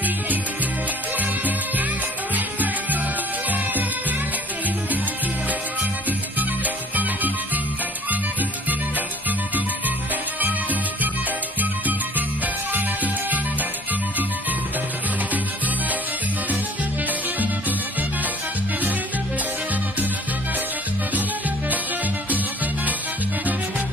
Thank you.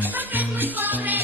From Christmas Wonderland.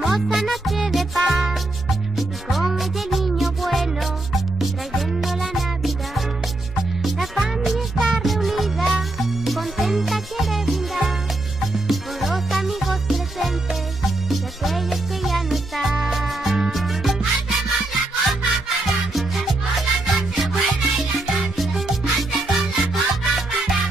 過っさなければ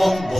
Bom, bom,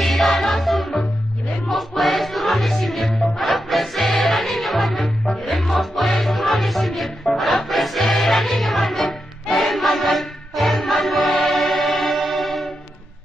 convídanos su luz, llevemos pues turrones y miel para ofrecer al niño Manuel, llevemos pues turrones y miel para ofrecer al niño Manuel, Emmanuel, Emmanuel.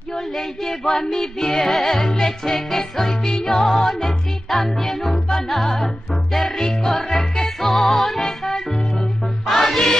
Yo le llevo a mi bien leche, queso y piñones y también un panal de ricos requesones allí. Allí,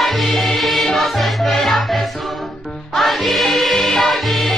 allí nos espera Jesús. Allí, allí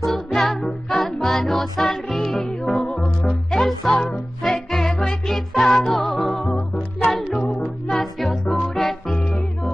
sus blancas manos al río. El sol se eclipsado, la luna se oscureció.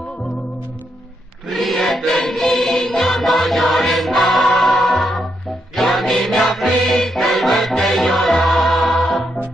Ríete niño, no llores más, que a mí me aflige el verte llorar.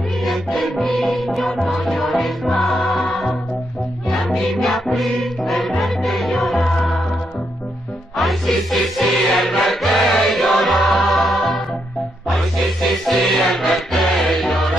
Ríete niño, no llores más, que a mí me aflige el verte llorar. Ay, sí, sí, sí, el verte llorar. Ay, sí, sí, sí, el verte llorar.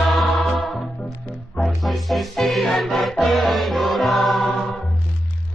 Sí, verte llorar.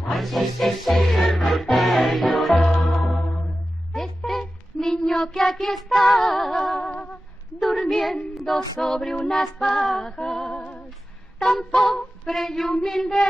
Ay, sí, sí, sí, verte llorar. Este niño que aquí está, durmiendo sobre unas pajas, tan pobre y humilde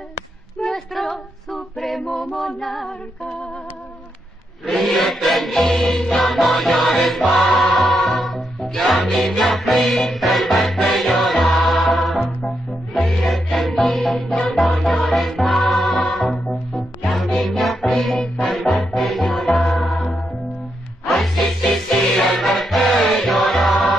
es nuestro supremo monarca. Ríete niño, no llores más, que a mí me aflige el verte llorar.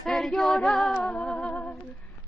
Hacer llorar.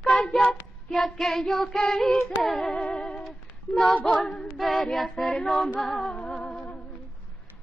Cállate aquello que hice, no volveré a hacerlo más.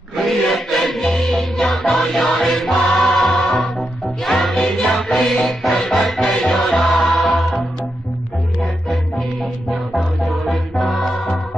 Ríete niño, no llores más, que a mí me aflige el verte llorar. Ríete niño, no llores más,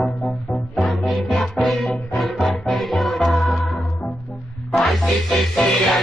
que a mí me aflige el verte llorar. Ay, sí, sí, sí, el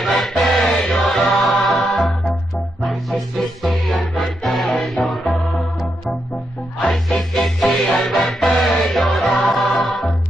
sí, sí, el verte llorar.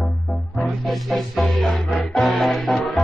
Ay, sí, sí, sí, el verte llorar.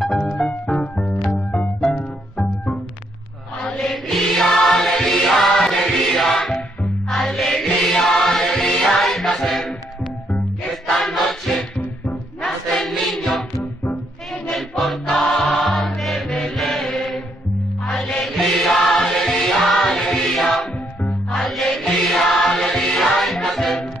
Alegría, alegría y placer.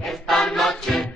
Esta noche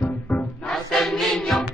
nace el niño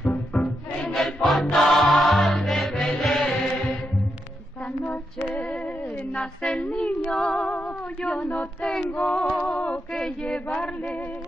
en el portal de Belén. Esta noche nace el niño, yo no tengo que llevarle.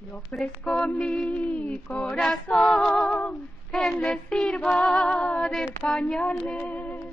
Le ofrezco mi corazón, que le sirva de pañales.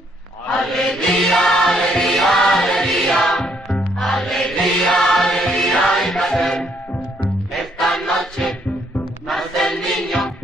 Alegría, alegría, alegría, alegría, alegría y. Esta noche nace el niño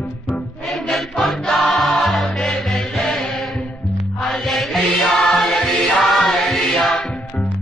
en el portal de Belén. Alegría, alegría, alegría,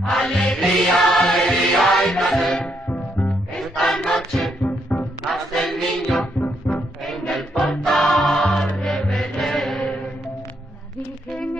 alegría, alegría y placer. Esta noche nace el niño en el portal de Belén. La Virgen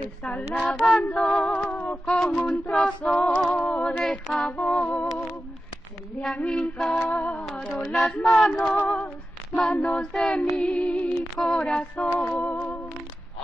está lavando con un trozo de jabón. Se le han hincado las manos, manos de mi corazón.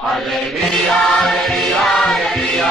Alegría, alegría, alegría,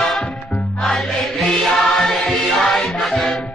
alegría, alegría y placer.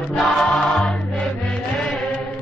De Belén.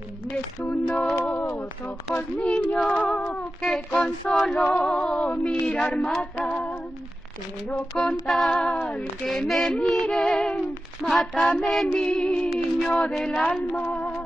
Tienes unos ojos, niño, que con solo mirar matan. Pero con tal que me miren, mátame, niño del alma.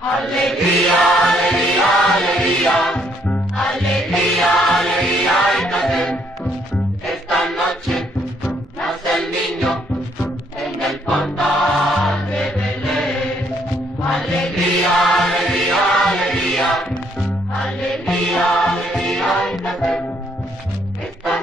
Alegría, alegría, alegría, alegría, alegría. Esta noche nace el niño en el portal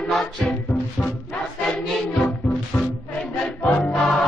noche nace el niño en el portal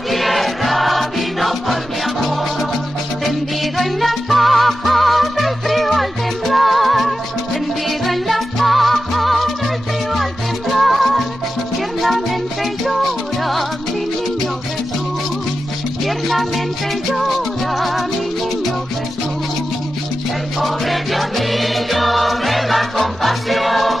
compasión.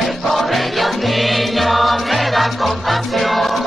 El pobre Dios niño me da compasión.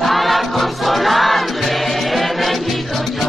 Para consolarle he venido yo.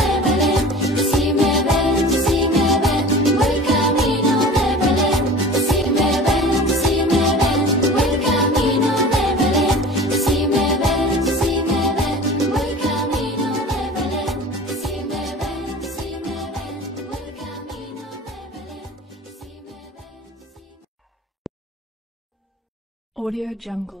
Jungle.